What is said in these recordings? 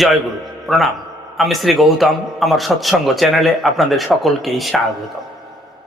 জয়গুরু প্রণাম। আমি শ্রী গৌতম, আমার সৎসঙ্গ চ্যানেলে আপনাদের সকলকেই স্বাগতম।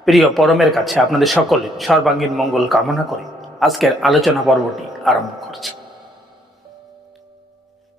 প্রিয় পরমের কাছে আপনাদের সকলে সর্বাঙ্গীন মঙ্গল কামনা করে আজকের আলোচনা পর্বটি আরম্ভ করছি।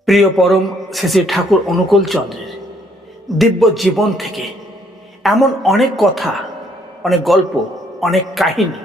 প্রিয় পরম শ্রী ঠাকুর অনুকূল চন্দ্রের দিব্য জীবন থেকে এমন অনেক কথা, অনেক গল্প, অনেক কাহিনী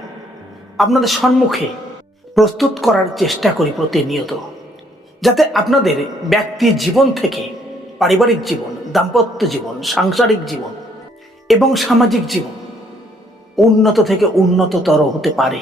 আপনাদের সম্মুখে প্রস্তুত করার চেষ্টা করি প্রতিনিয়ত। যাতে আপনাদের ব্যক্তি জীবন থেকে পারিবারিক জীবন, দাম্পত্য জীবন, সাংসারিক জীবন এবং সামাজিক জীবন উন্নত থেকে উন্নততর হতে পারে।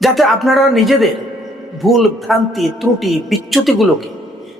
যাতে আপনারা নিজেদের ভুল, ভ্রান্তি, ত্রুটি, বিচ্যুতিগুলোকে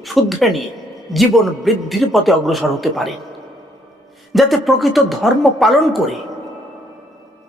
শুধরে নিয়ে জীবন বৃদ্ধির পথে অগ্রসর হতে পারে যাতে প্রকৃত ধর্ম পালন করে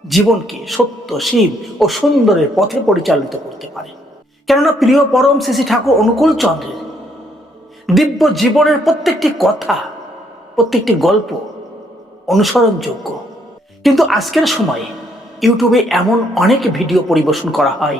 জীবনকে সত্য শিব ও সুন্দরের পথে পরিচালিত করতে পারে কেননা প্রিয় পরম শ্রী ঠাকুর অনুকূল চন্দ্রের দিব্য জীবনের প্রত্যেকটি কথা, প্রত্যেকটি গল্প অনুসরণযোগ্য। কিন্তু আজকের সময়ে ইউটিউবে এমন অনেক ভিডিও পরিবেশন করা হয়,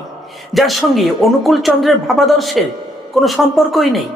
যার সঙ্গে অনুকূল চন্দ্রের ভাবাদর্শের কোনো সম্পর্কই নেই।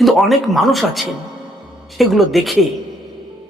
কিন্তু অনেক মানুষ আছেন, সেগুলো দেখে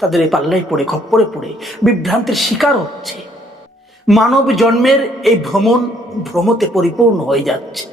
তাদের এই পাল্লায় পড়ে, খপ্পরে পড়ে বিভ্রান্তির শিকার হচ্ছে। মানব জন্মের এই ভ্রমণ ভ্রমতে পরিপূর্ণ হয়ে যাচ্ছে।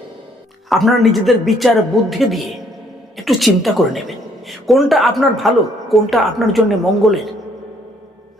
আপনারা নিজেদের বিচার বুদ্ধি দিয়ে একটু চিন্তা করে নেবেন। কোনটা আপনার ভালো, কোনটা আপনার জন্য মঙ্গলের?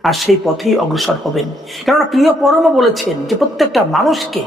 আর সেই পথেই অগ্রসর হবেন। কেননা প্রিয় পরম বলেছেন যে প্রত্যেকটা মানুষকে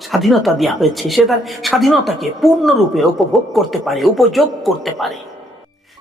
স্বাধীনতা দেওয়া হয়েছে। সে তার স্বাধীনতাকে পূর্ণরূপে উপভোগ করতে পারে, উপযোগ করতে পারে।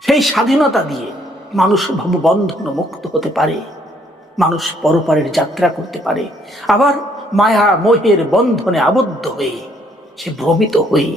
সেই স্বাধীনতা দিয়ে মানুষ বন্ধন মুক্ত হতে পারে। মানুষ পরপারের যাত্রা করতে পারে। আবার মায়া মোহের বন্ধনে আবদ্ধ হয়ে সে ভ্রমিত হয়ে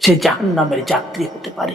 সে জাহান নামের যাত্রী হতে পারে।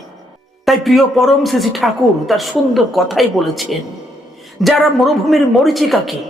তাই প্রিয় পরম শ্রী ঠাকুর তার সুন্দর কথাই বলেছেন, যারা মরুভূমির মরিচিকাকে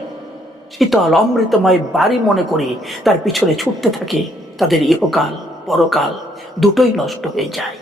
শীতল অমৃতময় বাড়ি মনে করে তার পিছনে ছুটতে থাকে, তাদের ইহকাল, পরকাল দুটোই নষ্ট হয়ে যায়।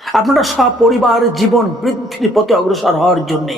আপনারা সপরিবার জীবন বৃদ্ধির পথে অগ্রসর হওয়ার জন্যে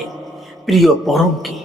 প্রিয় পরমকে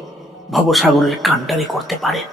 ভবসাগরের কাণ্ডারি করতে পারেন।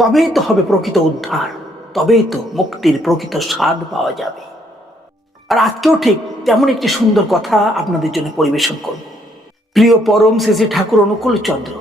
তবেই তো হবে প্রকৃত উদ্ধার, তবেই তো মুক্তির প্রকৃত স্বাদ পাওয়া যাবে। আর আজকেও ঠিক তেমন একটি সুন্দর কথা আপনাদের জন্য পরিবেশন করব। প্রিয় পরম শ্রী ঠাকুর অনুকূল চন্দ্র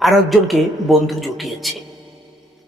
আর একজনকে বন্ধু জুটিয়েছে।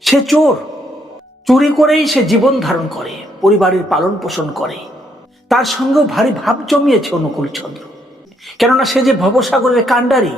সে চোর। চুরি করেই সে জীবন ধারণ করে, পরিবারের পালন পোষণ করে। তার সঙ্গেও ভারী ভাব জমিয়েছে অনুকূল চন্দ্র। কেননা সে যে ভবসাগরের কাণ্ডারি,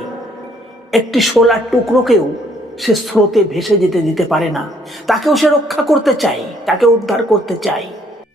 একটি শোলার টুকরোকেও সে স্রোতে ভেসে যেতে দিতে পারে না। তাকেও সে রক্ষা করতে চাই তাকে উদ্ধার করতে চাই,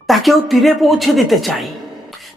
তাকেও তীরে পৌঁছে দিতে চাই।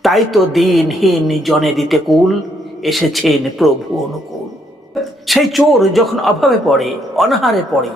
তাই তো দিনহীন জনে দিতে কুল, এসেছেন প্রভু অনুকূল। সেই চোর যখন অভাবে পড়ে, অনাহারে পড়ে,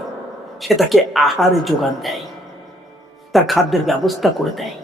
সে তাকে আহারে যোগান দেয়, তার খাদ্যের ব্যবস্থা করে দেয়।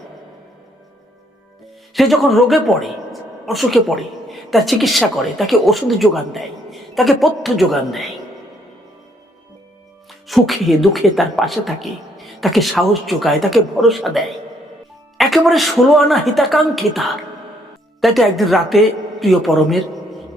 সে যখন রোগে পড়ে, অসুখে পড়ে, তার চিকিৎসা করে, তাকে ওষুধ যোগান দেয়, তাকে পথ্য যোগান দেয় সুখে, দুঃখে তার পাশে থাকে। তাকে সাহস যোগায়, তাকে ভরসা দেয়। একেবারে ষোলো আনা হিতাকাঙ্ক্ষী তার। তাই তো একদিন রাতে প্রিয় পরমের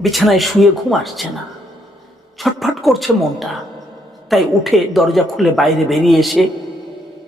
বিছানায় শুয়ে ঘুম আসছে না। ছটফট করছে মনটা। তাই উঠে দরজা খুলে বাইরে বেরিয়ে এসে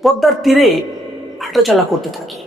পদ্মার তীরে হাঁটাচলা করতে থাকে।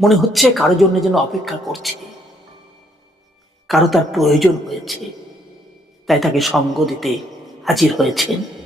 মনে হচ্ছে কারও জন্য যেন অপেক্ষা করছে। কারও তার প্রয়োজন হয়েছে। তাই তাকে সঙ্গ দিতে হাজির হয়েছেন।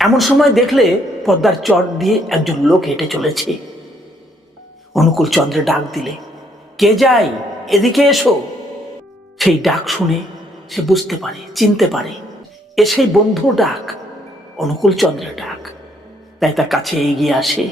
এমন সময় দেখলে পদ্মার চর দিয়ে একজন লোক হেঁটে চলেছে। অনুকূল চন্দ্রে ডাক দিলে, কে যাই এদিকে এসো। সেই ডাক শুনে সে বুঝতে পারে, চিনতে পারে, এ সেই বন্ধুর ডাক, অনুকূল চন্দ্রের ডাক। তাই তার কাছে এগিয়ে আসে।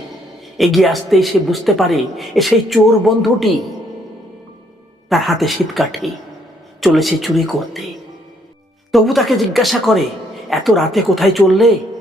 এগিয়ে আসতেই সে বুঝতে পারে, এ সেই চোর বন্ধুটি। তার হাতে শীতকাঠি চলেছে চুরি করতে। তবু তাকে জিজ্ঞাসা করে, এত রাতে কোথায় চললে?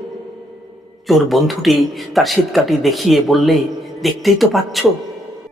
চোর বন্ধুটি তার শীতকাঠি দেখিয়ে বললে, দেখতেই তো পাচ্ছ।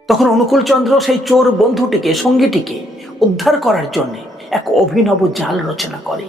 তখন অনুকূলচন্দ্র সেই চোর বন্ধুটিকে, সঙ্গীটিকে উদ্ধার করার জন্য এক অভিনব জাল রচনা করে।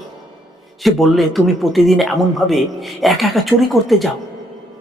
সে বললে, তুমি প্রতিদিন এমনভাবে একা একা চুরি করতে যাও।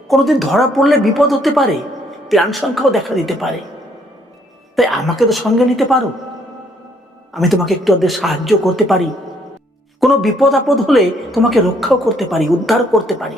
কোনোদিন ধরা পড়লে বিপদ হতে পারে প্রাণ সংখ্যাও দেখা দিতে পারে। তাই আমাকে তো সঙ্গে নিতে পারো। আমি তোমাকে একটু ওদের সাহায্য করতে পারি। কোনো বিপদ আপদ হলে তোমাকে রক্ষাও করতে পারি উদ্ধার করতে পারি।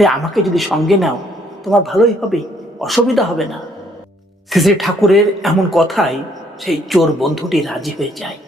তাই আমাকে যদি সঙ্গে নাও, তোমার ভালোই হবে, অসুবিধা হবে না। শ্রী ঠাকুরের এমন কথাই সেই চোর বন্ধুটি রাজি হয়ে যায়।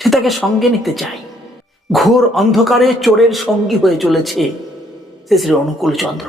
সে তাকে সঙ্গে নিতে চায়। ঘোর অন্ধকারে চোরের সঙ্গী হয়ে চলেছে শ্রী অনুকূল চন্দ্র।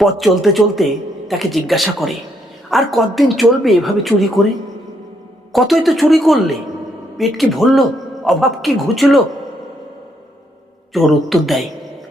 পথ চলতে চলতে তাকে জিজ্ঞাসা করে, আর কতদিন চলবে এভাবে চুরি করে? কতই তো চুরি করলে? পেট কি ভরল? অভাব কি ঘুচল? চোর উত্তর দেয়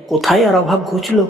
কোথায় আর অভাব ঘুচল?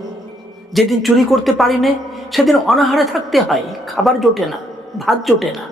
যেদিন চুরি করতে পারি নে, সেদিন অনাহারে থাকতে হয়। খাবার জোটে না, ভাত জোটে না।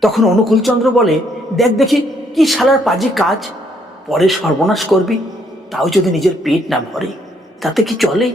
তখন অনুকূলচন্দ্র বলে, দেখ দেখি, কি শালার পাজি কাজ। পরে সর্বনাশ করবি, তাও যদি নিজের পেট না ভরে, তাতে কি চলে?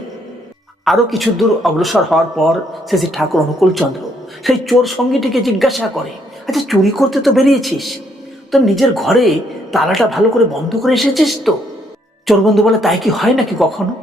আরও কিছু দূর অগ্রসর হওয়ার পর শেষে ঠাকুর অনুকূলচন্দ্র সেই চোর সঙ্গীটিকে জিজ্ঞাসা করে আচ্ছা চুরি করতে তো বেরিয়েছিস। তোর নিজের ঘরে তালাটা ভালো করে বন্ধ করে এসেছিস তো? চোর বন্ধু বলে তাই কি হয় নাকি কখনো?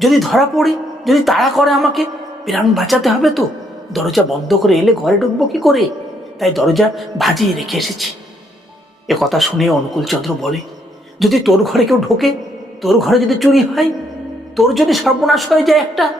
যদি ধরা পড়ি, যদি তাড়া করে আমাকে, প্রাণ বাঁচাতে হবে তো? দরজা বন্ধ করে এলে ঘরে ঢুকবো কি করে? তাই দরজা ভাজিয়ে রেখে এসেছি। এ কথা শুনে অনুকূলচন্দ্র বলে, যদি তোর ঘরে কেউ ঢোকে, তোর ঘরে যদি চুরি হয়, তোর যদি সর্বনাশ হয়ে যায় একটা?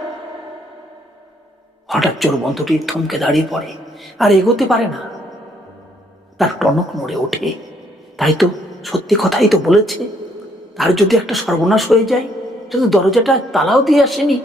হঠাৎ চোর বন্ধুটি থমকে দাঁড়িয়ে পড়ে, আর এগোতে পারে না। তার টনক নড়ে ওঠে। তাই তো সত্যি কথাই তো বলেছে তার যদি একটা সর্বনাশ হয়ে যায় যদি দরজাটা তালাও দিয়ে আসেনি।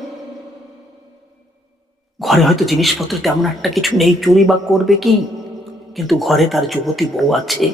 ঘরে হয়তো জিনিসপত্র তেমন একটা কিছু নেই, চুরি বা করবে কি? কিন্তু ঘরে তার যুবতী বউ আছে।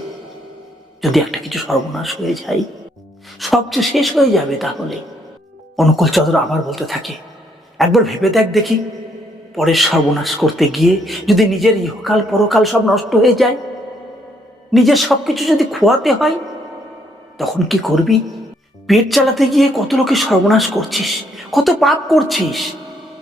যদি একটা কিছু সর্বনাশ হয়ে যায়, সবচেয়ে শেষ হয়ে যাবে তাহলে। অনুকূল চন্দ্র আবার বলতে থাকে, একবার ভেবে দেখ দেখি, পরের সর্বনাশ করতে গিয়ে যদি নিজের ইহকাল পরকাল সব নষ্ট হয়ে যায়, নিজের সব কিছু যদি খোয়াতে হয়, তখন কি করবি? পেট চালাতে গিয়ে কত লোকে সর্বনাশ করছিস? কত পাপ করছিস?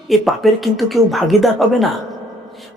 এ পাপের কিন্তু কেউ ভাগিদার হবে না।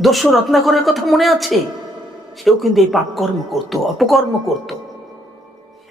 দস্যু রত্নাকরের কথা মনে আছে? সেও কিন্তু এই পাপ কর্ম করত, অপকর্ম করত।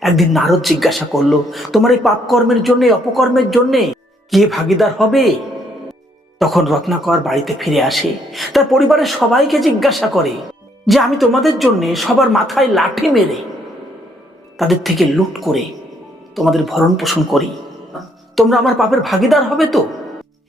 একদিন নারদ জিজ্ঞাসা করল, তোমার এই পাপ কর্মের জন্য, অপকর্মের জন্যে কে ভাগিদার হবে? তখন রত্নাকর বাড়িতে ফিরে আসে। তার পরিবারের সবাইকে জিজ্ঞাসা করে যে, আমি তোমাদের জন্যে সবার মাথায় লাঠি মেরে তাদের থেকে লুট করে তোমাদের ভরণ পোষণ করি। তোমরা আমার পাপের ভাগিদার হবে তো?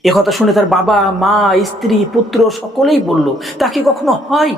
একথা শুনে তার বাবা, মা, স্ত্রী, পুত্র সকলেই বলল তাকে কখনো হয়?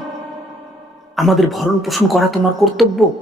আমাদের ভরণ পোষণ করা তোমার কর্তব্য।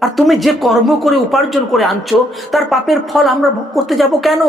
আর তুমি যে কর্ম করে উপার্জন করে আনছো, তার পাপের ফল আমরা ভোগ করতে যাব কেন?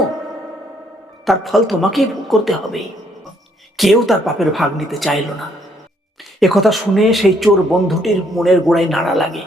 তার ফল তোমাকেই ভোগ করতে হবে। কেউ তার পাপের ভাগ নিতে চাইল না। একথা শুনে সেই চোর বন্ধুটির মনের গোড়ায় নাড়া লাগে।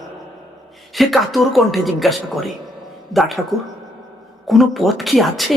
সে কাতর কণ্ঠে জিজ্ঞাসা করে দা ঠাকুর, কোনো পথ কি আছে?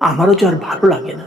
আমারও যে আর ভালো লাগে না,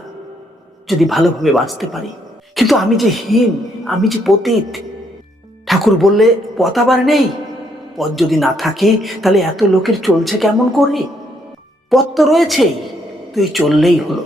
যদি ভালোভাবে বাঁচতে পারি। কিন্তু আমি যে হীন, আমি যে পতিত, ঠাকুর বললে পথ আবার নেই। পথ যদি না থাকে, তাহলে এত লোকের চলছে কেমন করে? পথ তো রয়েছেই, তুই চললেই হলো।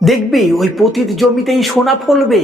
দেখবি, ওই পতিত জমিতেই সোনা ফলবে।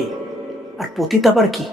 আর পতিত আবার কি?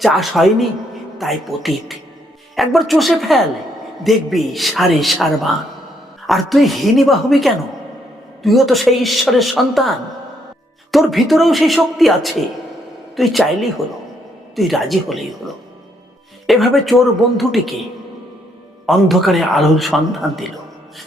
চাষ হয়নি, তাই পতিত। একবার চষে ফেল। দেখবি সারে সারবান। আর তুই হীনই বা হবি কেন? তুইও তো সেই ঈশ্বরের সন্তান। তোর ভিতরেও সেই শক্তি আছে। তুই চাইলেই হলো, তুই রাজি হলেই হলো। এভাবে চোর বন্ধুটিকে অন্ধকারে আলোর সন্ধান দিল।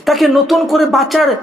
তাকে নতুন করে বাঁচার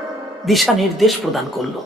দিশা নির্দেশ প্রদান করল।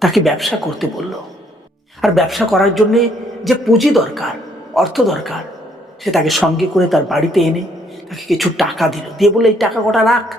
তাকে ব্যবসা করতে বলল। আর ব্যবসা করার জন্যে যে পুঁজি দরকার, অর্থ দরকার সে তাকে সঙ্গে করে তার বাড়িতে এনে তাকে কিছু টাকা দিল। দিয়ে বলল, এই টাকা কটা রাখ।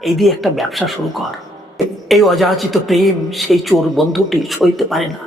এই দিয়ে একটা ব্যবসা শুরু কর। এই অযাচিত প্রেম সেই চোর বন্ধুটি সইতে পারে না।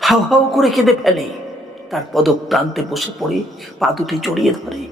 হাউ হাউ করে কেঁদে ফেলে। তার পদক পদপ্রান্তে বসে পড়ে পা দুটি জড়িয়ে ধরে।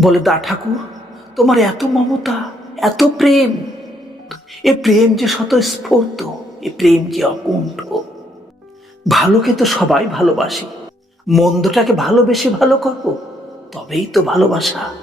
বলে, দা ঠাকুর, তোমার এত মমতা, এত প্রেম। এ প্রেম যে স্বতঃস্ফূর্ত, এ প্রেম যে অকুণ্ঠ। ভালোকে তো সবাই ভালোবাসি। মন্দটাকে ভালোবেসে ভালো করব তবেই তো ভালোবাসা।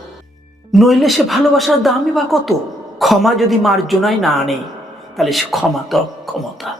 নইলে সে ভালোবাসার দামই বা কত? ক্ষমা যদি মার্জনায় না আনে, তাহলে সে ক্ষমা তো ক্ষমতা।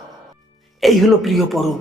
এই হলো প্রিয় পরম,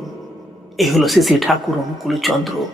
এই হলো শ্রী ঠাকুর অনুকূল চন্দ্র।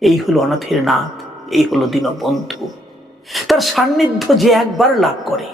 এই হলো অনাথের নাথ, এই হলো দীনবন্ধু। তার সান্নিধ্য যে একবার লাভ করে,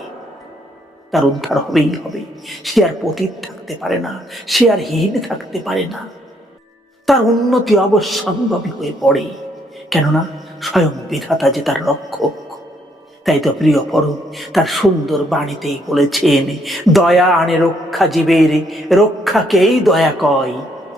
তার উদ্ধার হবেই হবে। সে আর পতীত থাকতে পারে না, সে আর হীন থাকতে পারে না। তার উন্নতি অবশ্যম্ভাবী হয়ে পড়ে। কেননা স্বয়ং বিধাতা যে তার রক্ষক। তাই তো প্রিয় পরম, তার সুন্দর বাণীতেই বলেছেন, দয়া আনে রক্ষা জীবের, রক্ষাকেই দয়া কয়।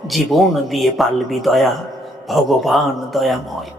জীবন দিয়ে পালবি দয়া, ভগবান দয়াময়।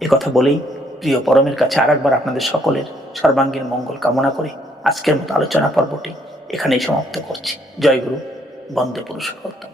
এ কথা বলেই প্রিয় পরমের কাছে আরেকবার আপনাদের সকলের সর্বাঙ্গীন মঙ্গল কামনা করে আজকের মতো আলোচনা পর্বটি এখানেই সমাপ্ত করছি। জয় গুরু, বন্দে পুরুষোত্তম।